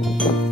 Música